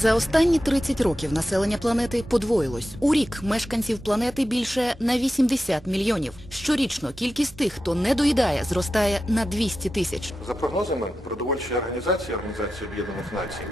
За останні 30 років населення планети подвоїлось. У рік мешканців планети більше на 80 мільйонів. Щорічно кількість тих, хто не доїдає, зростає на 200 тисяч. За прогнозами продовольчої організації, Організації Об'єднаних Націй,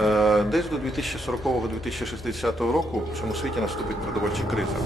е, десь до 2040-2060 року в цьому світі наступить продовольча криза.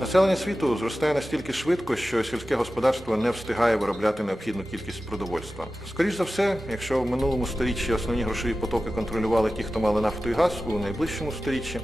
Населення світу зростає настільки швидко, що сільське господарство не встигає виробляти необхідну кількість продовольства. Скоріше за все, якщо в минулому сторіччі основні грошові потоки контролювали ті, хто мали нафту і газ, у найближчому сторіччі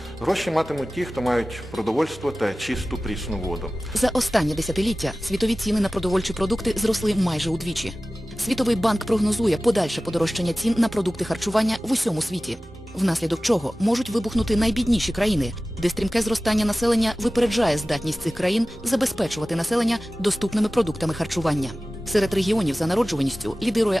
гроші матимуть ті, хто мають продовольство та чисту прісну воду. За останнє десятиліття світові ціни на продовольчі продукти зросли майже удвічі. Світовий банк прогнозує подальше подорожчання цін на продукти харчування в усьому світі, внаслідок чого можуть вибухнути найбідніші країни, де стрімке зростання населення випереджає здатність цих країн забезпечувати населення доступними продуктами харчування. Серед регіонів за народжуваністю лідирує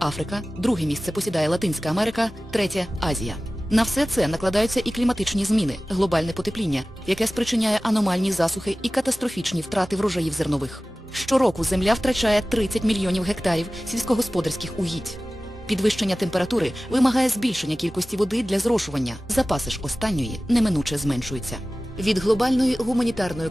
Африка, друге місце посідає Латинська Америка, третє Азія. На все це накладаються і кліматичні зміни, глобальне потепління, яке спричиняє аномальні засухи і катастрофічні втрати врожаїв зернових. Щороку земля втрачає 30 мільйонів гектарів сільськогосподарських угідь. Підвищення температури вимагає збільшення кількості води для зрошування. Запаси ж останньої неминуче зменшуються. Від глобальної гуманітарної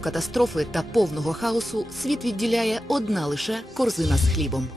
катастрофи та повного хаосу світ відділяє одна лише корзина з хлібом.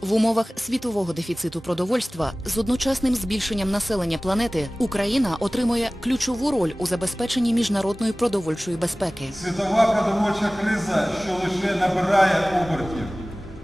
В умовах світового дефіциту продовольства з одночасним збільшенням населення планети Україна отримує ключову роль у забезпеченні міжнародної продовольчої безпеки. Світова продовольча криза, що лише набирає обертів,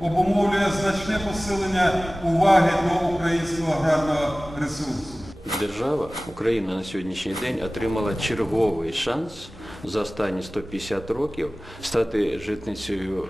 обумовлює значне посилення уваги до українського аграрного ресурсу. Держава, Україна на сьогоднішній день отримала черговий шанс за останні 150 років стати житницею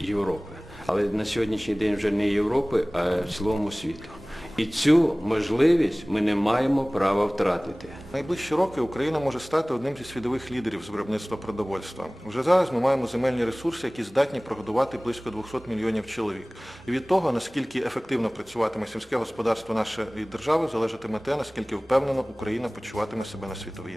Європи. Але на сьогоднішній день вже не Європи, а цілому світу. І цю можливість ми не маємо права втратити. Найближчі роки Україна може стати одним зі світових лідерів з виробництва продовольства. Вже зараз ми маємо земельні ресурси, які здатні прогодувати близько 200 мільйонів чоловік. І від того, наскільки ефективно працюватиме сільське господарство нашої держави, залежатиме те, наскільки впевнено Україна почуватиме себе на світовій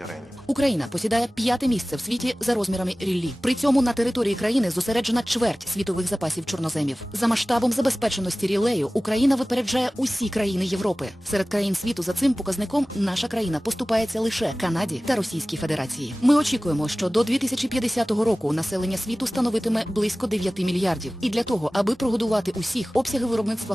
арені. Україна посідає п'яте місце в світі за розмірами ріллі. При цьому на території країни зосереджена чверть світових запасів чорноземів. За масштабом забезпеченості рілею Україна випереджає усі країни Європи. Серед країн світу за цим показником наша країна поступається лише Канаді та Російській Федерації. Ми очікуємо, що до 2050 року населення світу становитиме близько 9 мільярдів. І для того, аби прогодувати усіх, обсяги виробництва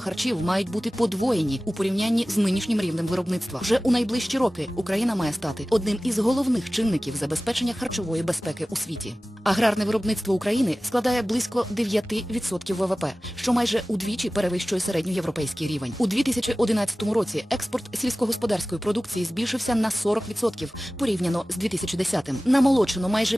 харчів мають бути подвоєні у порівнянні з нинішнім рівнем виробництва. Вже у найближчі роки Україна має стати одним із головних чинників забезпечення харчової безпеки у світі. Аграрне виробництво України складає близько 9% ВВП, що майже удвічі перевищує середньоєвропейський рівень. У 2011 році експорт сільськогосподарської продукції збільшився на 40% порівняно з 2010-м. Намолочено майже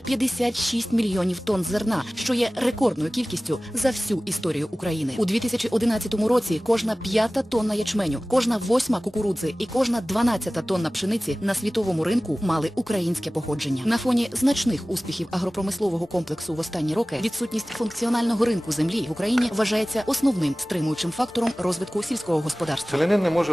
56 мільйонів тонн зерна, що є рекордною кількістю за всю історію України. У 2011 році кожна п'ята тонна ячменю, кожна восьма кукурудзи і кожна дванадцята тонна пшениці на світовому ринку мали українське походження. На фоні значних успіхів агропромислового комплексу в останні роки відсутність функціонального ринку землі в Україні вважається основним стримуючим фактором розвитку сільського господарства. Селянин не може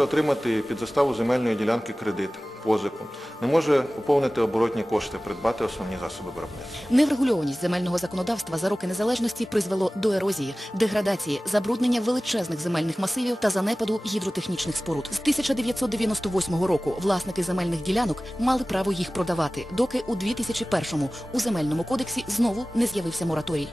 отримати під заставу земельної ділянки кредит, позику, не може поповнити оборотні кошти, придбати основні засоби виробництва. Неврегульованість земельного законодавства за роки незалежності призвело до ерозії, деградації, забруднення величезних земельних масивів та занепаду гідротехнічних споруд. З 1998 року власники земельних ділянок мали право їх продавати, доки у 2001-му у земельному кодексі знову не з'явився мораторій,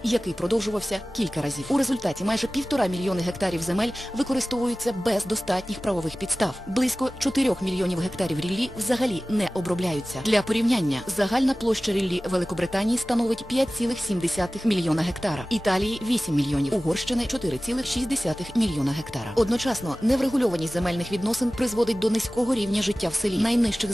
який продовжувався кілька разів. У результаті майже півтора мільйони гектарів земель використовуються без достатніх правових підстав. Близько 4 мільйонів гектарів ріллі взагалі не обробляються. Для порівняння загальна площа ріллі Великобританії становить 5,7 мільйона гектара, Італії 8 мільйонів, Угорщини 4,6 мільйона гектара. Одночасно неврегульованість земельних відносин призводить до низького рівня життя в селі, найнижчих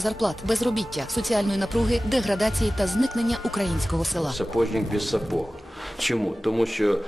зарплат, безробіття, соціальної напруги, деградації та зникнення українського села. Сапожник без сапог. Чому? Тому що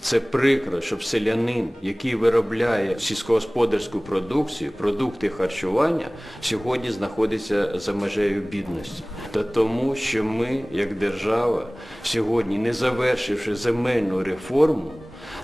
це прикро, щоб селянин, який виробляє сільськогосподарську продукцію, продукти харчування, сьогодні знаходиться за межею бідності. Та тому, що ми, як держава, сьогодні, не завершивши земельну реформу,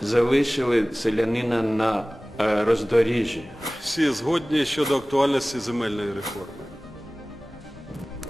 залишили селянина на е, роздоріжжі. Всі згодні щодо актуальності земельної реформи.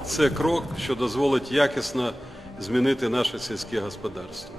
Це крок, що дозволить якісно змінити наше сільське господарство.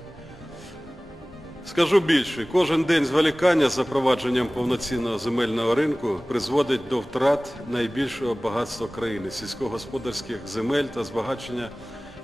Скажу більше, кожен день зволікання з запровадженням повноцінного земельного ринку призводить до втрат найбільшого багатства країни сільськогосподарських земель та збагачення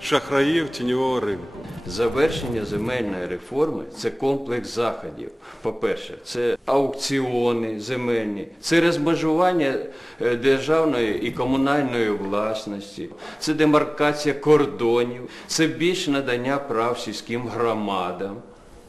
шахраїв тіньового ринку. Завершення земельної реформи – це комплекс заходів. По-перше, це аукціони земельні, це розмежування е, державної і комунальної власності, це демаркація кордонів, це більше надання прав сільським громадам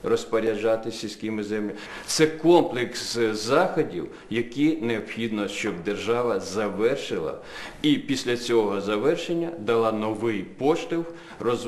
розпоряджати сільськими землями. Це комплекс е, заходів, які необхідно, щоб держава завершила і після цього завершення дала новий поштовх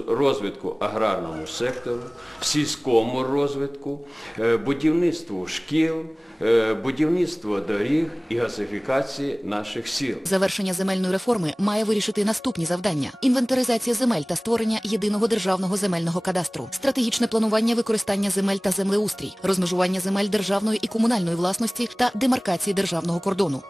розвитку аграрному сектору, сільському розвитку, е, будівництву шкіл, е, будівництву доріг і газифікації наших сіл. Завершення земельної реформи має вирішити наступні завдання: інвентаризація земель та створення єдиного державного земельного кадастру, стратегічне планування використання земель та землеустрій, розмежування земель державної і комунальної власності та демаркації державного кордону,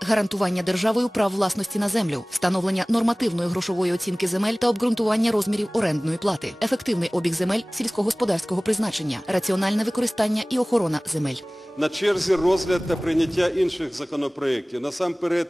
гарантування державою прав власності на землю, встановлення нормативної грошової оцінки земель та обґрунтування розмірів орендної плати, ефективний обіг земель сільськогосподарського призначення, раціональне використання і охорона земель. На черзі розгляд та прийняття інших законопроєктів. Насамперед,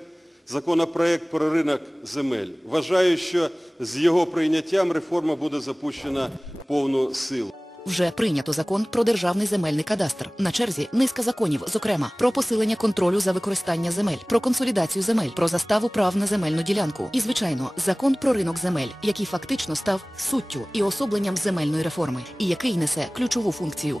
законопроєкт про ринок земель. Вважаю, що з його прийняттям реформа буде запущена в повну силу. Вже прийнято закон про державний земельний кадастр. На черзі низка законів, зокрема, про посилення контролю за використання земель, про консолідацію земель, про заставу прав на земельну ділянку. І, звичайно, закон про ринок земель, який фактично став суттю і особленням земельної реформи, і який несе ключову функцію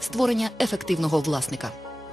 створення ефективного власника.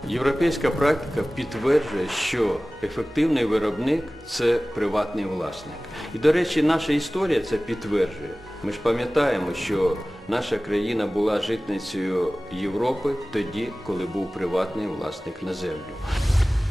Європейська практика підтверджує, що ефективний виробник – це приватний власник. І, до речі, наша історія це підтверджує. Ми ж пам'ятаємо, що наша країна була житницею Європи тоді, коли був приватний власник на землю.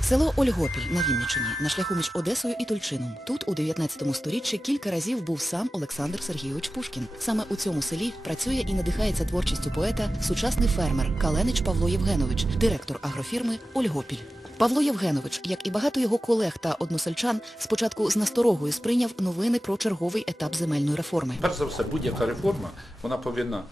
Село Ольгопіль на Вінниччині, на шляху між Одесою і Тульчином. Тут у 19 сторіччі кілька разів був сам Олександр Сергійович Пушкін. Саме у цьому селі працює і надихається творчістю поета сучасний фермер Каленич Павло Євгенович, директор агрофірми Ольгопіль. Павло Євгенович, як і багато його колег та односельчан, спочатку з насторогою сприйняв новини про черговий етап земельної реформи. Перш за все, будь-яка реформа вона повинна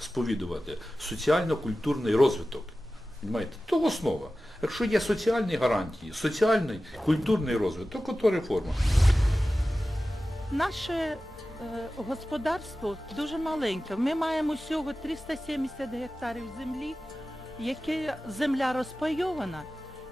сповідувати соціально-культурний розвиток. Понимаєте? То основа. Якщо є соціальні гарантії, соціальний культурний розвиток, то реформа. Наше е, господарство дуже маленьке. Ми маємо всього 370 гектарів землі, яке земля розпайована,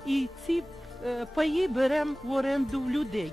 і ці е, паї беремо в оренду в людей.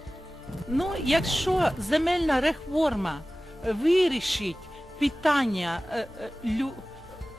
Ну, якщо земельна реформа вирішить питання е, е,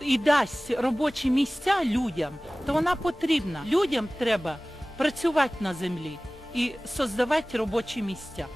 і дасть робочі місця людям, то вона потрібна. Людям треба працювати на землі і создавати робочі місця.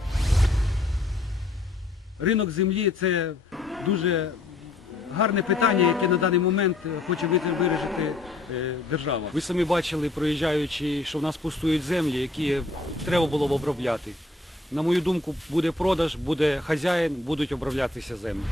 Ринок землі це дуже гарне питання, яке на даний момент е, хоче вирішити е, держава. Ви самі бачили, проїжджаючи, що в нас пустують землі, які треба було б обробляти. На мою думку, буде продаж, буде хазяїн, будуть оброблятися землі.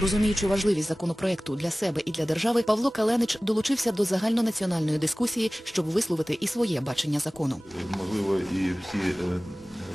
Розуміючи важливість законопроекту для себе і для держави, Павло Каленич долучився до загальнонаціональної дискусії, щоб висловити і своє бачення закону. Можливо, і всі е,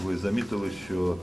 ви замітили, що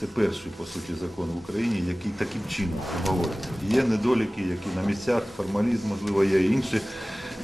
це перший, по суті, закон в Україні, який таким чином говорить. Є недоліки, які на місцях, формалізм, можливо, є інші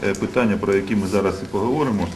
е, питання, про які ми зараз і поговоримо.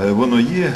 Е, Воно є,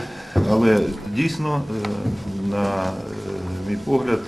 але дійсно, е, на мій погляд,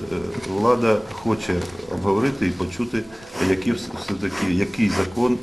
влада хоче обговорити і почути, які все-таки, який закон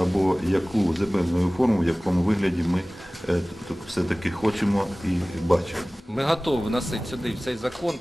або яку земельну реформу, в якому вигляді ми все-таки хочемо і бачимо. Ми готові вносити сюди цей закон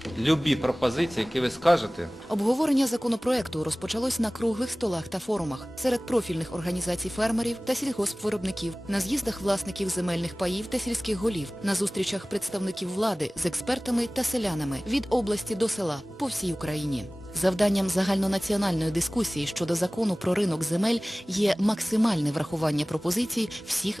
любі пропозиції, які ви скажете. Обговорення законопроекту розпочалось на круглих столах та форумах серед профільних організацій фермерів та сільгоспвиробників, на з'їздах власників земельних паїв та сільських голів, на зустрічах представників влади з експертами та селянами від області до села по всій Україні. Завданням загальнонаціональної дискусії щодо закону про ринок земель є максимальне врахування пропозицій всіх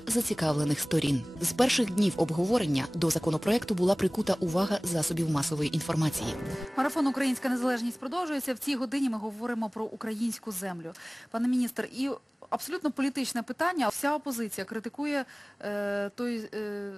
зацікавлених сторін. З перших днів обговорення до законопроекту була прикута увага засобів масової інформації. Марафон Українська незалежність продовжується. В цій годині ми говоримо про українську землю. Пане міністр, і абсолютно політичне питання. Вся опозиція критикує е, той е,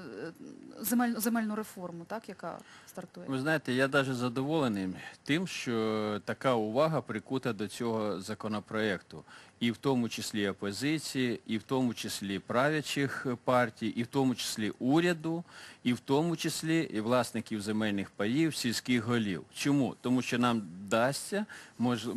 земель, земельну реформу, так, яка стартує? Ви знаєте, я навіть задоволений тим, що така увага прикута до цього законопроекту. І в тому числі опозиції, і в тому числі правячих партій, і в тому числі уряду, і в тому числі і власників земельних паїв, сільських голів. Чому? Тому що нам вдасться мож,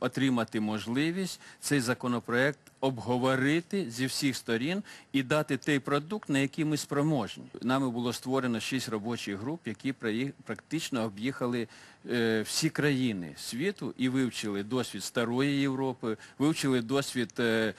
отримати можливість цей законопроект обговорити зі всіх сторін і дати той продукт, на який ми спроможні. Нами було створено шість робочих груп, які практично об'їхали е, всі країни світу і вивчили досвід Старої Європи, вивчили досвід е,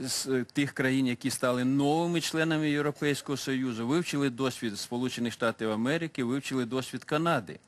з е, тих країн, які стали новими членами Європейського Союзу, вивчили досвід Сполучених Штатів Америки, вивчили досвід Канади.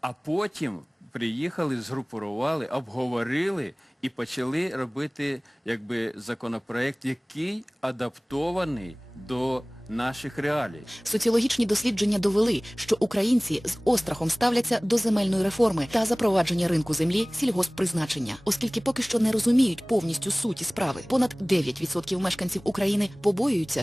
А потім приїхали, згрупували, обговорили і почали робити якби, законопроект, який адаптований до наших реалій. Соціологічні дослідження довели, що українці з острахом ставляться до земельної реформи та запровадження ринку землі сільгосппризначення, оскільки поки що не розуміють повністю суті справи. Понад 9% мешканців України побоюються,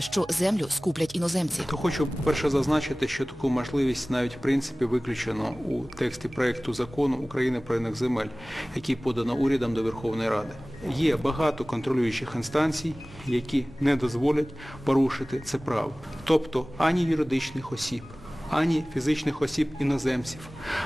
що землю скуплять іноземці. То хочу перше зазначити, що таку можливість навіть в принципі виключено у тексті проекту закону України про ринок земель, який подано урядом до Верховної Ради. Є багато контролюючих інстанцій, які не дозволять порушити це право. Тобто ані юридичних осіб, ані фізичних осіб іноземців,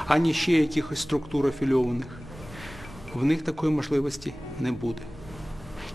ані ще якихось структур афільованих. В них такої можливості не буде.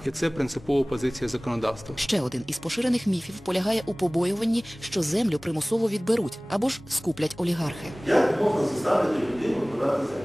І це принципова позиція законодавства. Ще один із поширених міфів полягає у побоюванні, що землю примусово відберуть або ж скуплять олігархи. Як можна заставити людину продати землю?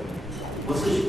От скажіть,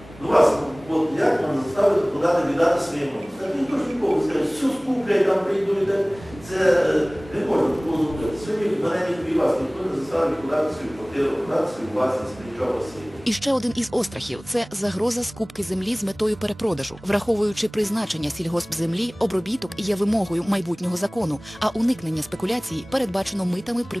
ну вас, от як можна заставити продати, віддати своєму? Так ніхто ж нікого скаже, все скуплять, там прийдуть, так, це е, не можна такого зробити. Сьогодні мене ніхто і вас, ніхто не продати свою квартиру, свою власність, нічого світу. І ще один із острахів це загроза скупки землі з метою перепродажу. Враховуючи призначення сільгоспземлі, обробіток є вимогою майбутнього закону, а уникнення спекуляцій передбачено митами при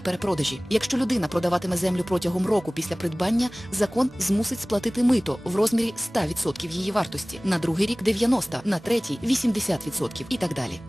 перепродажі. Якщо людина продаватиме землю протягом року після придбання, закон змусить сплатити мито в розмірі 100% її вартості, на другий рік 90%, на третій 80% і так далі.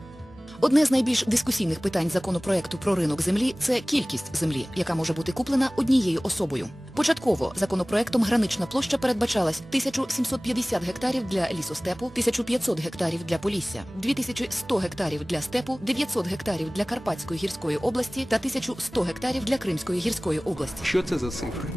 Одне з найбільш дискусійних питань законопроекту про ринок землі це кількість землі, яка може бути куплена однією особою. Початково законопроектом гранична площа передбачалась 1750 гектарів для лісостепу, 1500 гектарів для Полісся, 2100 гектарів для степу, 900 гектарів для Карпатської гірської області та 1100 гектарів для Кримської гірської області. Що це за цифри?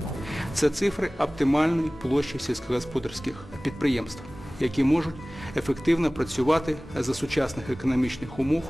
Це цифри оптимальної площі сільськогосподарських підприємств, які можуть ефективно працювати за сучасних економічних умов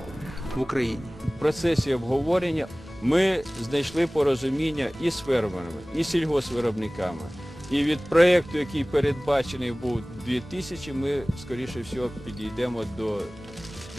в Україні. В процесі обговорення ми знайшли порозуміння і з фермерами, і з сільгоспвиробниками. І від проєкту, який передбачений був 2000, ми, скоріше всього, підійдемо до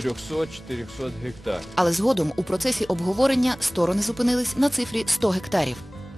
300-400 гектарів. Але згодом у процесі обговорення сторони зупинились на цифрі 100 гектарів.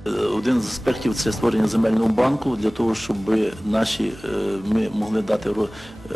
Е, Один з аспектів це створення земельного банку для того, щоб наші е, ми могли дати е,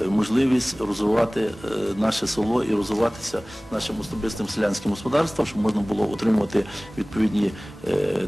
можливість розвивати наше село і розвиватися нашим особистим селянським господарством, щоб можна було отримувати відповідні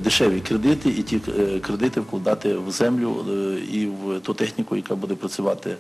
дешеві кредити і ті кредити вкладати в землю і в ту техніку, яка буде працювати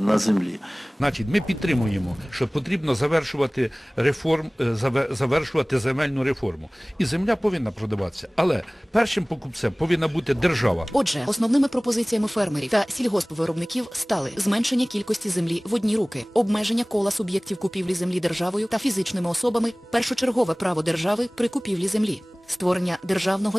на землі. Значить, ми підтримуємо, що потрібно завершувати реформ, е, завершувати земельну реформу. І земля повинна продаватися. Але першим покупцем повинна бути держава. Отже, основними пропозиціями фермерів та сільгоспвиробників стали зменшення кількості землі в одні руки, обмеження кола суб'єктів купівлі землі державою та фізичними особами, першочергове право держави при купівлі землі. Створення державного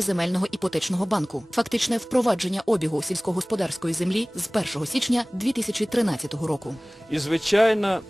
земельного іпотечного банку, фактичне впровадження обігу сільськогосподарської землі з 1 січня 2013 року. І, звичайно,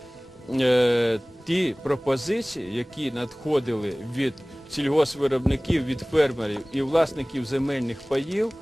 е, ті пропозиції, які надходили від сільгоспвиробників, від фермерів і власників земельних паїв,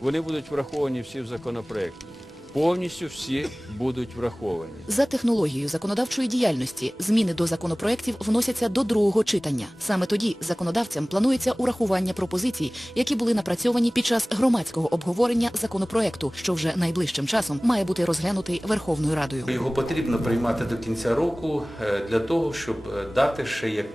вони будуть враховані всі в законопроекті. Повністю всі будуть враховані. За технологією законодавчої діяльності зміни до законопроєктів вносяться до другого читання. Саме тоді законодавцям планується урахування пропозицій, які були напрацьовані під час громадського обговорення законопроєкту, що вже найближчим часом має бути розглянутий Верховною Радою. Його потрібно приймати до кінця року е, для того, щоб е, дати ще як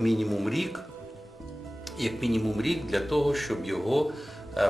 мінімум рік, як мінімум рік для того, щоб його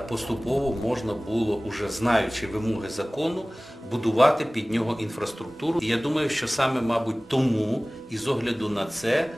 поступово можна було, уже знаючи вимоги закону, будувати під нього інфраструктуру. І я думаю, що саме, мабуть, тому і з огляду на це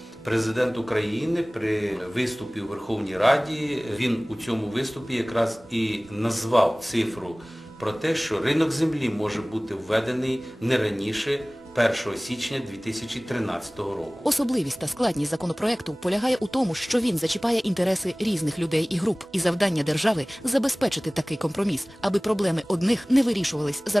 Президент України при виступі у Верховній Раді, він у цьому виступі якраз і назвав цифру про те, що ринок землі може бути введений не раніше 1 січня 2013 року. Особливість та складність законопроекту полягає у тому, що він зачіпає інтереси різних людей і груп, і завдання держави забезпечити такий компроміс, аби проблеми одних не вирішувались за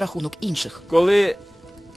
рахунок інших. Коли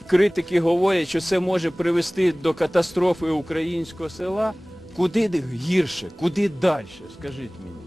критики говорять, що це може привести до катастрофи українського села, куди гірше, куди далі, скажіть мені?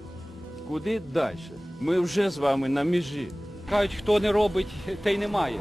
Куди далі? Ми вже з вами на межі. Кажуть, хто не робить, те й немає.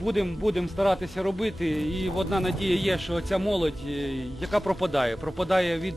Будемо будем старатися робити, і одна надія є, що ця молодь, е, яка пропадає, пропадає від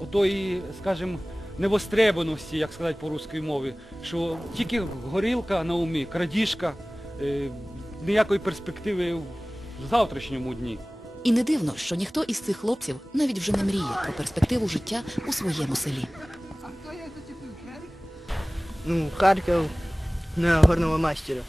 отої, скажімо, невостребаності, як сказати по-русській мові, що тільки горілка на умі, крадіжка, е, ніякої перспективи в завтрашньому дні. І не дивно, що ніхто із цих хлопців навіть вже не мріє про перспективу життя у своєму селі. Ну, Харків на горного мастера.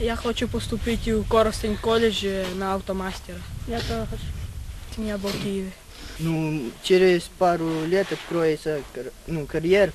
Я хочу поступити у Коростень коледж на автомастера. Я тоже хочу. Я был в Киеве. Ну, через пару лет откроется ну, карьер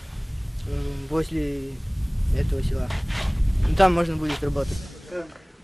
возле этого села. Ну, Там можно будет работать.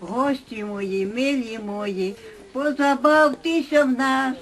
Гості мої, милі мої, позабавтеся в нас.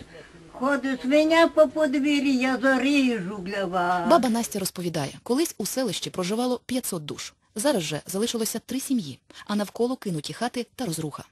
Ходить свиня по подвір'ї, я заріжу для вас. Баба Настя розповідає, колись у селищі проживало 500 душ. Зараз же залишилося три сім'ї, а навколо кинуті хати та розруха.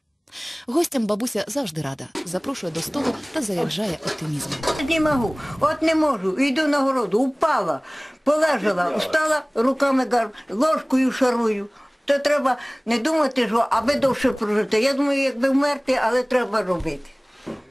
Гостям бабуся завжди рада, запрошує до столу та заряджає оптимізмом. Не можу, от не можу, йду на городу, упала, полежала, встала, руками ложкою шарую. То треба не думати, що аби довше прожити. Я думаю, якби вмерти, але треба робити.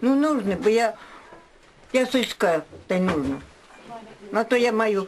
Ну, нужно, бо я, я сільська, та й нужно. На то я маю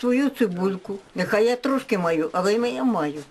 свою цибульку. Нехай я трошки маю, але я маю.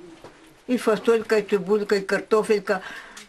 І фасолька, і цибулька, і картофелька,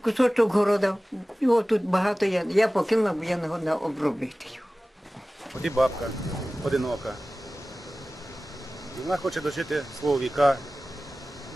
кусочок города. Його тут багато я. Я покинула, бо я не годна обробити його. От і бабка одинока. І вона хоче дожити свого віка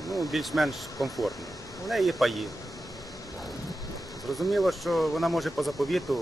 ну, більш-менш комфортно. У неї є паї. Зрозуміло, що вона може по заповіту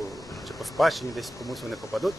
чи по спадщині десь комусь вони попадуть.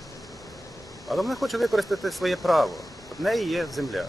Але вона хоче використати своє право. В неї є земля.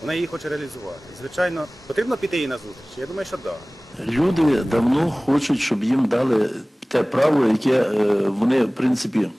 Вона її хоче реалізувати. Звичайно, потрібно піти їй на зустріч. Я думаю, що так. Да. Люди давно хочуть, щоб їм дали те право, яке е, вони, в принципі,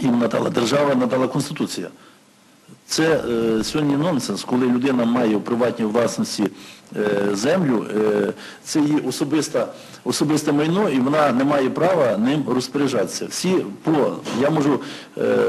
їм надала. Держава надала Конституція. Це е, сьогодні нонсенс, коли людина має у приватній власності е, землю, е, це її особиста, особисте майно, і вона не має права ним розпоряджатися. Всі по, я можу е,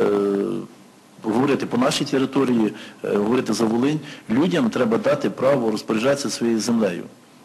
говорити по нашій території, е, говорити за Волинь, людям треба дати право розпоряджатися своєю землею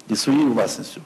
і своєю власністю.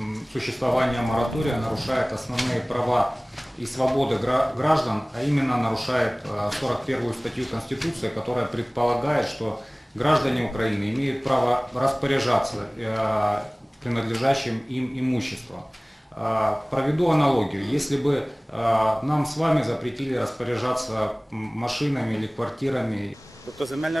существование моратория нарушает основные права и свободы гра- граждан, а именно нарушает э, 41 статью Конституции, которая предполагает, что граждане Украины имеют право распоряжаться э, принадлежащим им имуществом. Э, Проведу аналогию. Если бы э, нам с вами запретили распоряжаться м, машинами или квартирами Тобто земельна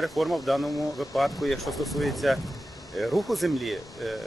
реформа в даному випадку, якщо стосується е, руху землі, е,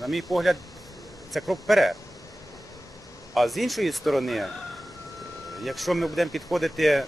на мій погляд, це крок вперед. А з іншої сторони, е, якщо ми будемо підходити е,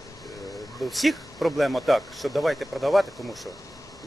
до всіх проблем отак, що давайте продавати, тому що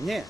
ні,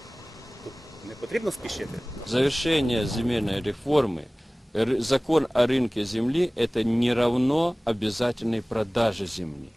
тут не потрібно спішити. Завершение земельной реформы, р- закон о рынке земли, это не равно обязательной продаже земли.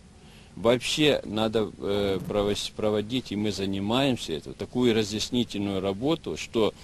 Вообще надо э, провос- проводить, и мы занимаемся этим, такую разъяснительную работу, что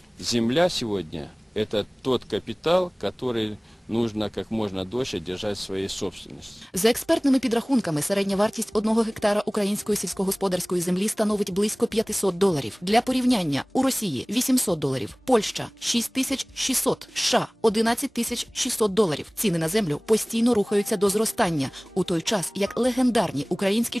земля сегодня это тот капитал, который нужно как можно дольше держать своей собственности. За експертними підрахунками, середня вартість одного гектара української сільськогосподарської землі становить близько 500 доларів. Для порівняння у Росії 800 доларів, Польща 6600, США 11600 доларів. Ціни на землю постійно рухаються до зростання, у той час як легендарні українські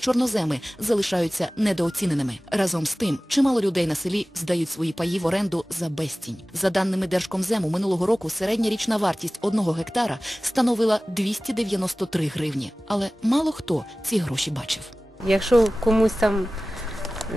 чорноземи залишаються недооціненими. Разом з тим, чимало людей на селі здають свої паї в оренду за безцінь. За даними Держкомзему, минулого року середня річна вартість одного гектара становила 293 гривні. Але мало хто ці гроші бачив. Якщо комусь там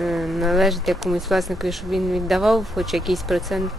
е, належить якомусь власнику, щоб він віддавав хоч якийсь процент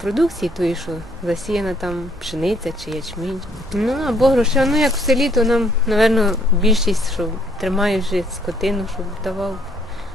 продукції, тої, що засіяна там пшениця чи ячмінь. Ну або грошей, ну як в селі, то нам, напевно, більшість, що вже скотину, щоб давав.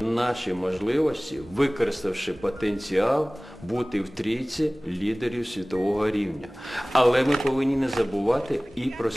Наші можливості, використавши потенціал, бути в трійці лідерів світового рівня. Але ми повинні не забувати і про,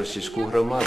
е, сільську громаду,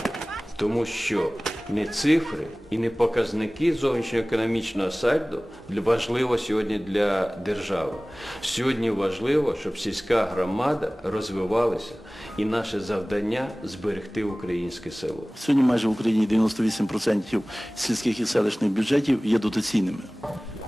тому що не цифри і не показники зовнішньоекономічного сальдо для- важливо сьогодні для держави. Сьогодні важливо, щоб сільська громада розвивалася і наше завдання зберегти українське село. Сьогодні майже в Україні 98% сільських і селищних бюджетів є дотаційними.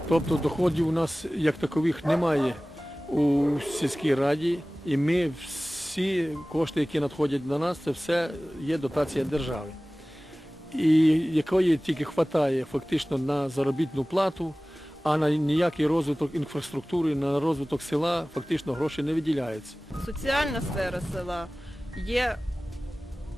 Тобто доходів у нас як такових немає у сільській раді, і ми всі кошти, які надходять на нас, це все є дотація держави. І якої тільки вистачає фактично на заробітну плату, а на ніякий розвиток інфраструктури, на розвиток села фактично гроші не виділяється. Соціальна сфера села є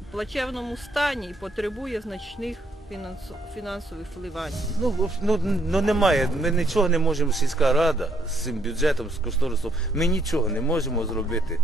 в плачевному стані і потребує значних фінансових вливань. Ну, ну, ну немає, ми нічого не можемо, сільська рада з цим бюджетом, з кошторисом, ми нічого не можемо зробити.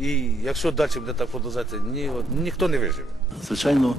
І якщо далі буде так продовжатися, ні, ніхто не виживе. Звичайно,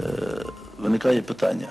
е, виникає питання,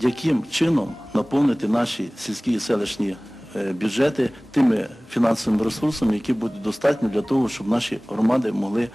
яким чином наповнити наші сільські і селищні е, бюджети тими фінансовими ресурсами, які будуть достатні для того, щоб наші громади могли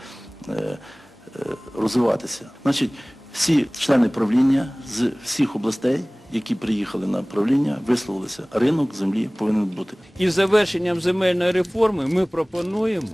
е, розвиватися. Значить, всі члени правління з всіх областей, які приїхали на правління, висловилися, ринок землі повинен бути. І завершенням земельної реформи ми пропонуємо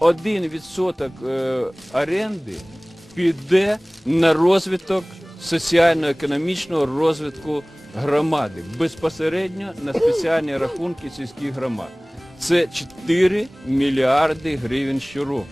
1% е, оренди піде на розвиток соціально-економічного розвитку громади безпосередньо на спеціальні рахунки сільських громад. Це 4 мільярди гривень щороку.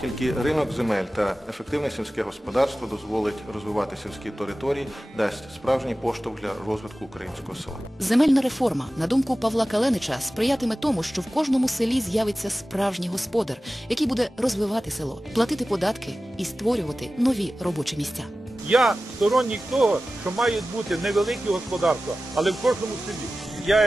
Тільки ринок земель та ефективне сільське господарство дозволить розвивати сільські території, дасть справжній поштовх для розвитку українського села. Земельна реформа, на думку Павла Каленича, сприятиме тому, що в кожному селі з'явиться справжній господар, який буде розвивати село, платити податки і створювати нові робочі місця. Я сторонник того, що мають бути невеликі господарства, але в кожному селі. Я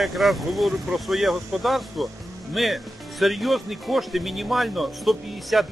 якраз говорю про своє господарство. Ми серйозні кошти, мінімально 150-200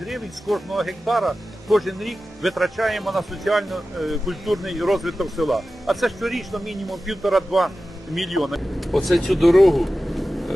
гривень з кожного гектара кожен рік витрачаємо на соціально-культурний розвиток села. А це щорічно мінімум півтора-два мільйона. Оце цю дорогу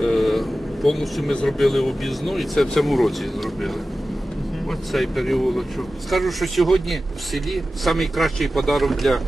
е, повністю ми зробили об'їзну і це в цьому році зробили. Ось цей переулочок. Скажу, що сьогодні в селі найкращий подарунок для е,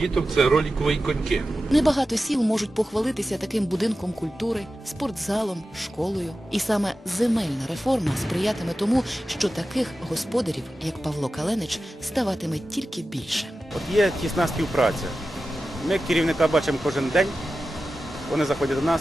діток це роликові коньки. Небагато сіл можуть похвалитися таким будинком культури, спортзалом, школою. І саме земельна реформа сприятиме тому, що таких господарів, як Павло Каленич, ставатиме тільки більше. От є тісна співпраця. Ми керівника бачимо кожен день, вони заходять до нас,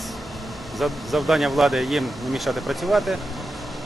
За- завдання влади їм не мішати працювати,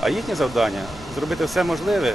а їхнє завдання зробити все можливе,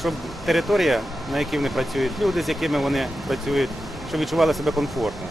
щоб територія, на якій вони працюють, люди, з якими вони працюють, щоб відчували себе комфортно.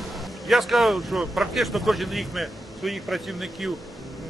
Я сказав, що практично кожен рік ми своїх працівників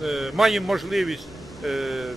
е, маємо можливість е,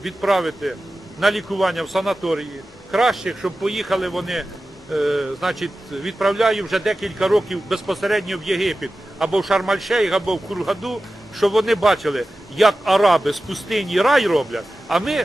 відправити на лікування в санаторії. Краще, щоб поїхали вони, е, значить, відправляю вже декілька років безпосередньо в Єгипет, або в Шарм-Аль-Шейх, або в Кургаду, щоб вони бачили, як араби з пустині рай роблять, а ми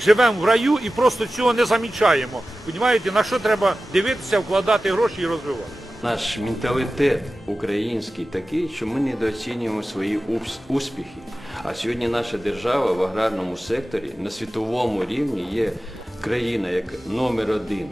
живемо в раю і просто цього не замічаємо. Понімаєте, на що треба дивитися, вкладати гроші і розвивати. Наш менталітет український такий, що ми недооцінюємо свої успіхи. А сьогодні наша держава в аграрному секторі на світовому рівні є країна як номер один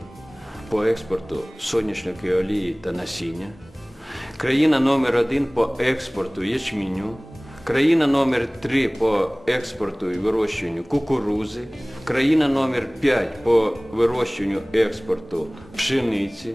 по експорту соняшникової олії та насіння, країна номер один по експорту ячменю, країна номер три по експорту і вирощуванню кукурузи, країна номер п'ять по вирощуванню експорту пшениці.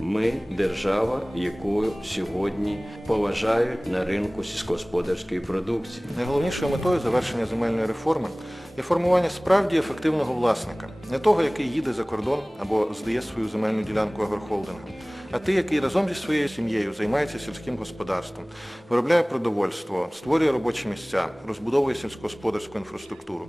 Ми держава, яку сьогодні поважають на ринку сільськогосподарської продукції. Найголовнішою метою завершення земельної реформи є формування справді ефективного власника, не того, який їде за кордон або здає свою земельну ділянку агрохолдингам, а той, який разом зі своєю сім'єю займається сільським господарством, виробляє продовольство, створює робочі місця, розбудовує сільськогосподарську інфраструктуру.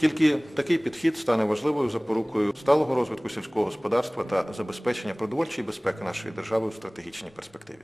Тільки такий підхід стане важливою запорукою сталого розвитку сільського господарства та забезпечення продовольчої безпеки нашої держави у стратегічній перспективі.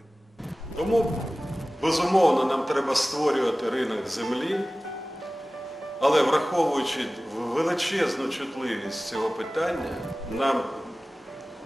Тому, безумовно, нам треба створювати ринок землі, Але враховуючи величезну чутливість цього питання, нам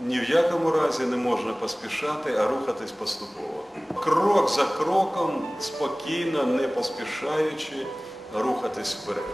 ні в якому разі не можна поспішати, а рухатись поступово. Крок за кроком, спокійно, не поспішаючи, рухатись вперед.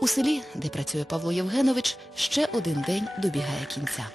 У селі, де працює Павло Євгенович, ще один день добігає кінця.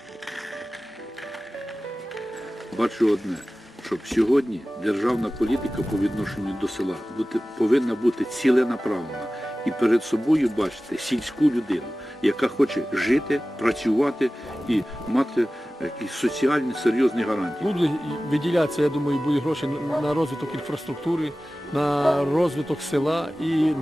Бачу одне, щоб сьогодні державна політика по відношенню до села бути, повинна бути ціленаправлена і перед собою бачити сільську людину, яка хоче жити, працювати і мати якісь соціальні серйозні гарантії. Будуть виділятися, я думаю, будуть гроші на розвиток інфраструктури, на розвиток села і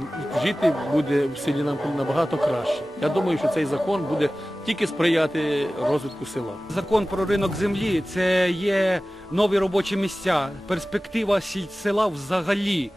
жити буде в селі нам набагато краще. Я думаю, що цей закон буде тільки сприяти розвитку села. Закон про ринок землі це є нові робочі місця, перспектива сіль- села взагалі.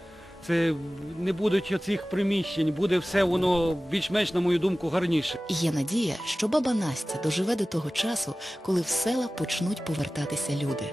Це не будуть оцих приміщень, буде все воно більш-менш, на мою думку, гарніше. Є надія, що баба Настя доживе до того часу, коли в села почнуть повертатися люди.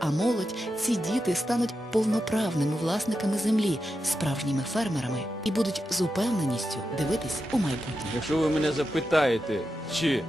А молодь, ці діти стануть повноправними власниками землі, справжніми фермерами і будуть з упевненістю дивитись у майбутнє. Якщо ви мене запитаєте, чи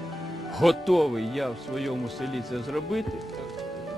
готовий я в своєму селі це зробити,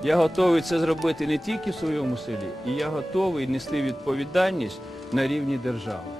я готовий це зробити не тільки в своєму селі, і я готовий нести відповідальність на рівні держави.